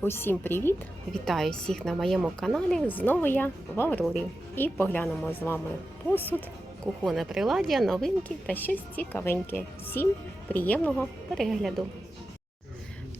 Усім привіт! Вітаю всіх на моєму каналі. Знову я в Аврорі. І поглянемо з вами посуд, кухонне приладдя, новинки та щось цікавеньке. Всім приємного перегляду!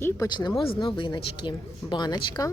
І почнемо з новиночки. Баночка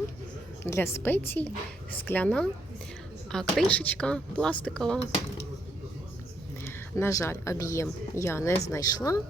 для спецій, скляна, а кришечка пластикова. На жаль, об'єм я не знайшла.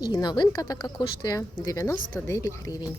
І новинка така коштує 99 гривень.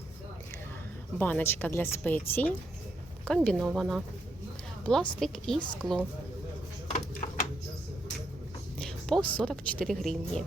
Баночка для спецій комбінована. Пластик і скло. По 44 гривні.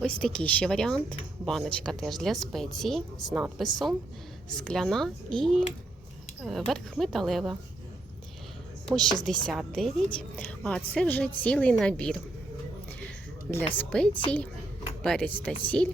Ось такий ще варіант. Баночка теж для спеції з надписом скляна і е, верх металева. По 69. А це вже цілий набір для спецій, перець та сіль.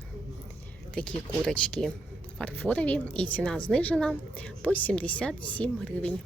Такі курочки фарфорові і ціна знижена по 77 гривень.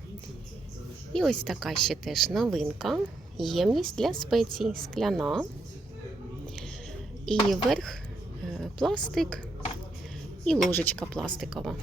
І ось така ще теж новинка. Ємність для спецій скляна. І верх е, пластик, і ложечка пластикова.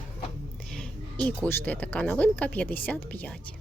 І коштує така новинка 55.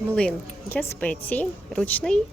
Млин для спецій, ручний,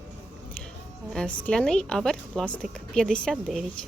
е, скляний, а верх пластик 59.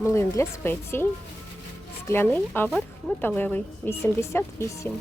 Млин для спецій, скляний, а верх металевий 88.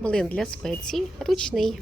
Млин для спецій, ручний.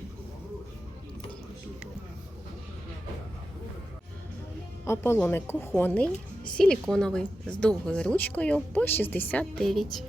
Аполоник кухонний, силіконовий з довгою ручкою по 69.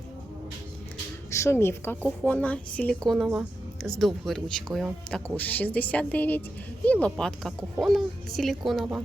Шумівка кухонна силіконова з довгою ручкою також 69. І лопатка кухонна силіконова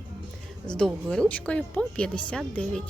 з довгою ручкою по 59.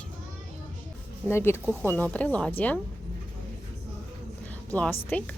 Набір кухонного приладдя, пластик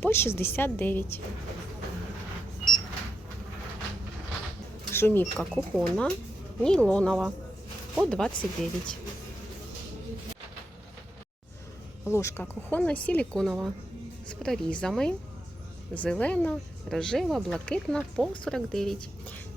по 69. Шумівка кухонна, нейлонова по 29. Ложка кухонна силіконова з прорізами. Зелена, рожева, блакитна по 49.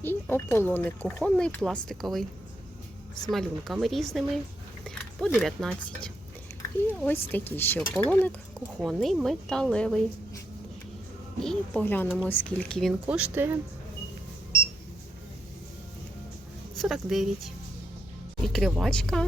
І ополоник кухонний пластиковий з малюнками різними по 19. І ось такий ще ополоник кухонний металевий. І поглянемо, скільки він коштує. 49. Відкривачка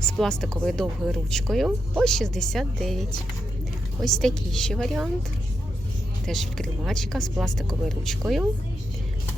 з пластиковою довгою ручкою по 69. Ось такий ще варіант. Теж відкривачка з пластиковою ручкою.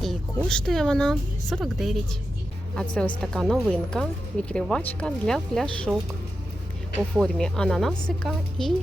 І коштує вона 49. А це ось така новинка, відкривачка для пляшок у формі ананасика і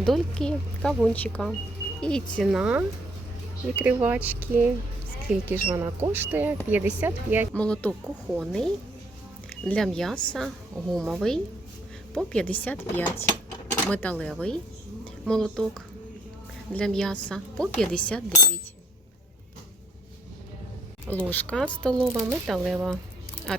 дольки кавунчика. І ціна відкривачки. Скільки ж вона коштує? 55. Молоток кухонний для м'яса гумовий по 55. Металевий молоток для м'яса по 59. Ложка столова металева,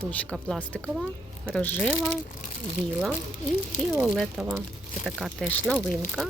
ручка пластикова, рожева, біла і фіолетова. Це така теж новинка.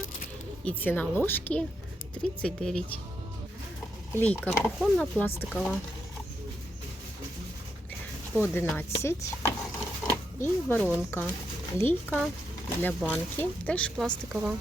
І ціна ложки 39. Лійка кухонна пластикова по 11. І воронка. Лійка для банки, теж пластикова.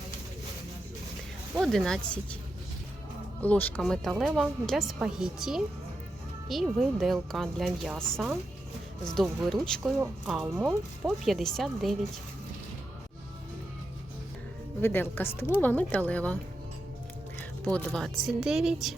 По 11. Ложка металева для спагетті і виделка для м'яса з довгою ручкою Алмо по 59. Виделка столова металева по 29.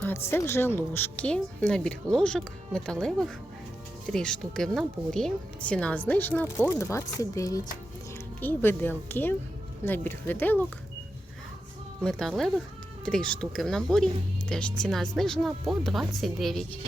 А це вже ложки, набір ложок металевих, 3 штуки в наборі. Ціна знижена по 29. І виделки, набір виделок металевих, 3 штуки в наборі. Теж ціна знижена по 29.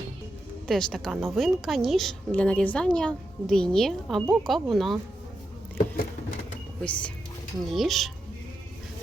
Теж така новинка, ніж для нарізання дині або кавуна. Ось ніж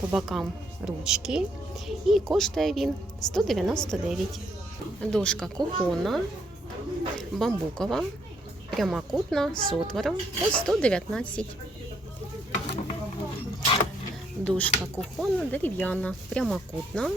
по бокам ручки. І коштує він 199. Дошка кухонна, бамбукова, прямокутна з отвором по 119. Дошка кухонна, дерев'яна, прямокутна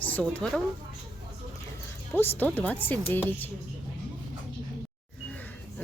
з отвором по 129.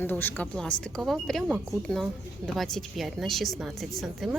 Дошка пластикова, прямокутна, 25 на 16 см,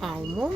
алмо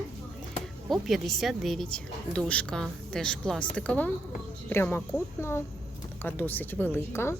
по 59. Дошка теж пластикова, прямокутна, така досить велика.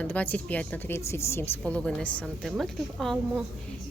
е, 25 на 37,5 см алмо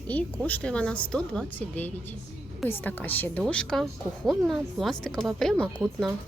і коштує вона 129. Ось така ще дошка, кухонна, пластикова, прямокутна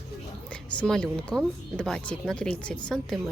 з малюнком 20 на 30 см.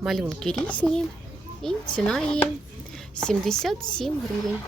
Малюнки різні і ціна її 77 гривень.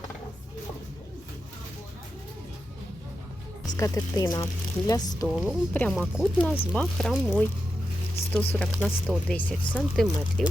Скатертина для столу прямокутна з бахромой 140 на 110 сантиметрів.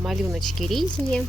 Малюночки різні.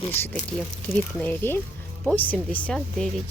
Більше такі квітневі по 79.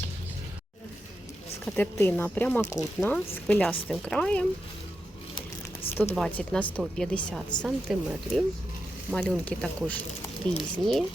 Скатертина прямокутна з хвилястим краєм 120 на 150 сантиметрів. Малюнки також різні.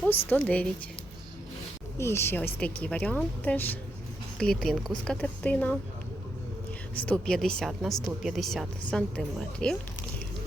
По 109. І ще ось такий варіант теж. Клітинку скатертина 150 на 150 сантиметрів.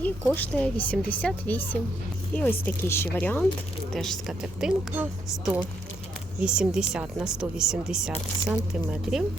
І коштує 88. І ось такий ще варіант. Теж скатертинка 180 на 180 сантиметрів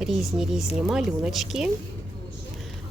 різні різні малюночки.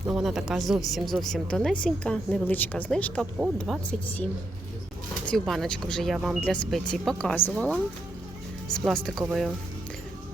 Ну, вона така зовсім зовсім тонесенька, невеличка знижка по 27. Цю баночку вже я вам для спецій показувала з пластиковою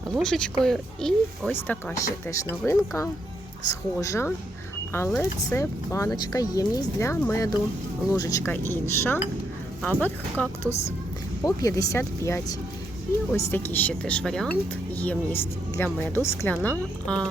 ложечкою. І ось така ще теж новинка, схожа, але це баночка ємність для меду. Ложечка інша, а верх кактус по 55. І ось такий ще теж варіант. Ємність для меду, скляна, а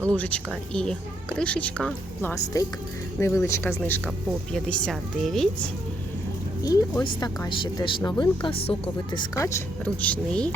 ложечка і кришечка, пластик, невеличка знижка по 59. І ось така ще теж новинка, соковитискач ручний,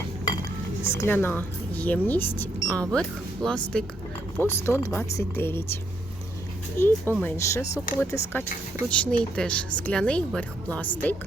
скляна ємність, а верх пластик по 129. І поменше соковитискач ручний, теж скляний, верх пластик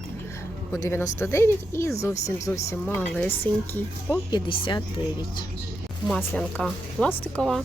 по 99 і зовсім зовсім малесенький по 59. Маслянка пластикова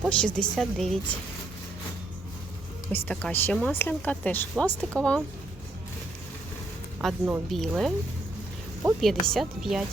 по 69. Ось така ще маслянка, теж пластикова. Одно біле по 55.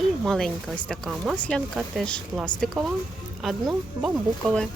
І маленька ось така маслянка, теж пластикова, одно бамбукове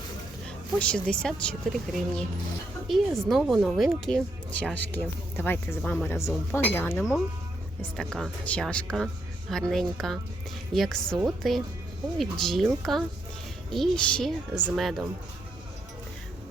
по 64 гривні. І знову новинки чашки. Давайте з вами разом поглянемо. Ось така чашка гарненька, як соти, ой, бджілка і ще з медом.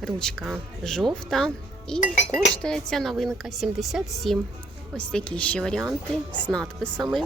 Ручка жовта і коштує ця новинка 77. Ось такі ще варіанти з надписами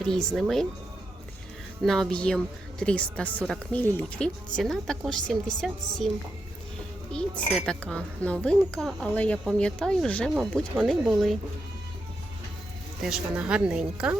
різними. На об'єм 340 мл. Ціна також 77. І це така новинка, але я пам'ятаю, вже, мабуть, вони були. Теж вона гарненька.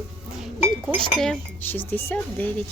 І коштує 69.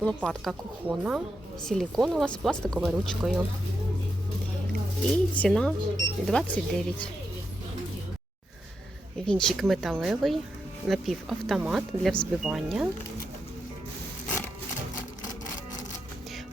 Лопатка кухона, силіконова з пластиковою ручкою. І ціна 29. Вінчик металевий, напівавтомат для взбивання.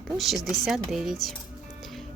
По 69.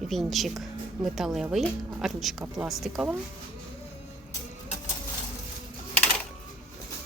Вінчик металевий, ручка пластикова.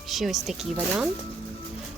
Ще ось такий варіант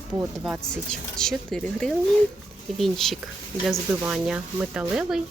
по 24 гривні. Вінчик для збивання металевий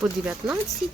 по 19.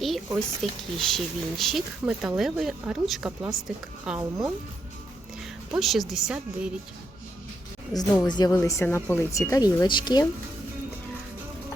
І ось такий ще вінчик металевий, а ручка пластик Алмо по 69. Знову з'явилися на полиці тарілочки.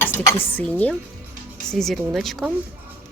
Ось такі сині з візеруночком.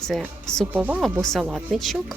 Це супова або салатничок.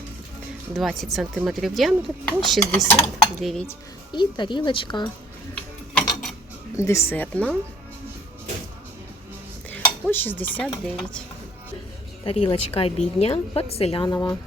20 см діаметр по 69. І тарілочка десертна по 69. Тарілочка обідня порцелянова.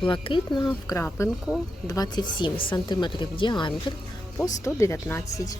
Блакитна в крапинку 27 см діаметр по 119.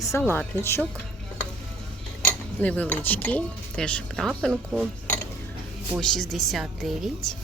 Салатничок невеличкий, теж крапинку по 69.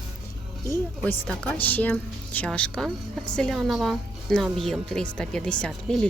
І ось така ще чашка порцелянова на об'єм 350 мл.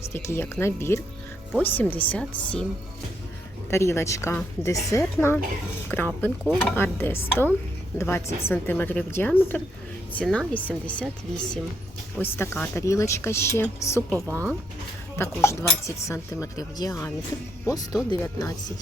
Ось такий як набір по 77. Тарілочка десертна, крапинку, ардесто, 20 см діаметр, ціна 88. Ось така тарілочка ще супова, також 20 см діаметр по 119.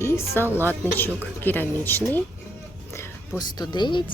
І салатничок керамічний по 109.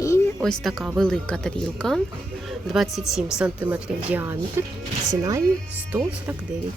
І ось така велика тарілка, 27 см діаметр, ціна її 149.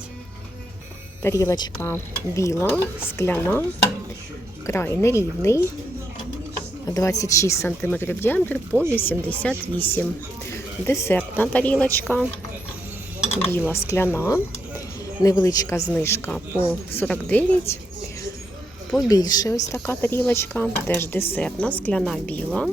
Тарілочка біла, скляна, край нерівний, 26 см діаметр по 88. Десертна тарілочка, біла скляна, невеличка знижка по 49. Побільше ось така тарілочка, теж десертна, скляна біла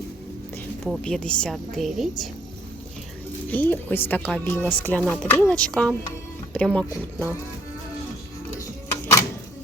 по 59. І ось така біла скляна тарілочка, прямокутна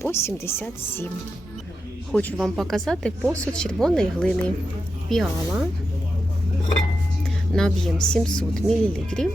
по 77. Хочу вам показати посуд червоної глини. Піала на об'єм 700 мл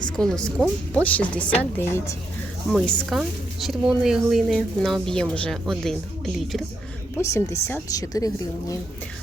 з колоском по 69. Миска червоної глини на об'єм вже 1 літр по 74 гривні.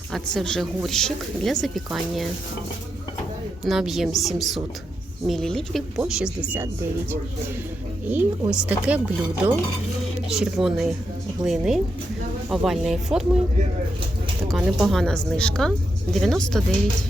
А це вже горщик для запікання на об'єм 700 мл по 69. І ось таке блюдо червоної глини овальної форми. Така непогана знижка 99.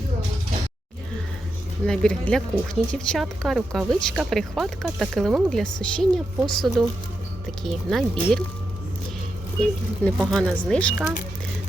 Набір для кухні, дівчатка, рукавичка, прихватка та килимок для сушіння посуду. Такий набір. І непогана знижка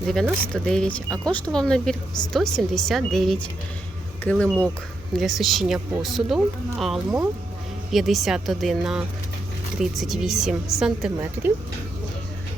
99, а коштував набір 179. Килимок для сушіння посуду Алмо 51 на 38 сантиметрів.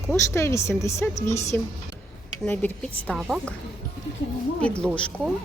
Коштує 88. Набір підставок, підложку,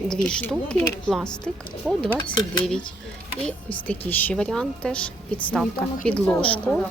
дві штуки, пластик по 29. І ось такий ще варіант теж. Підставка підложку,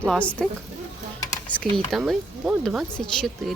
пластик з квітами по 24.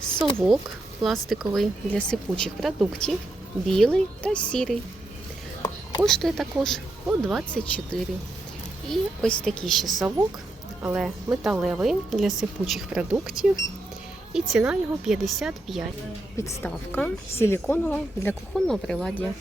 Совок пластиковий для сипучих продуктів, білий та сірий. Коштує також по 24. І ось такий ще совок, але металевий для сипучих продуктів. І ціна його 55. Підставка силіконова для кухонного приладдя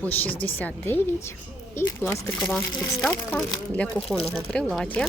по 69. І пластикова підставка для кухонного приладдя.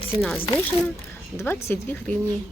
Ціна знижена 22 гривні.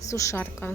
Сушарка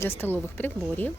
для столових приборів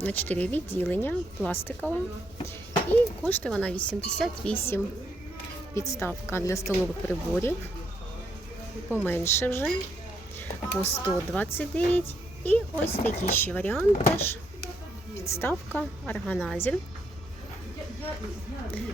на 4 відділення, пластикова. І коштує вона 88. Підставка для столових приборів. Поменше вже. По 129. І ось такий ще варіант теж. Підставка, органайзер.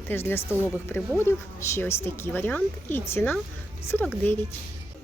Теж для столових приборів. Ще ось такий варіант. І ціна 49.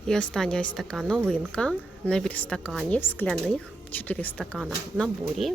І остання ось така новинка. Набір стаканів скляних. 4 стакана в наборі.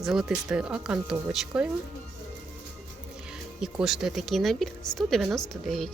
Золотистою окантовочкою. І коштує такий набір 199.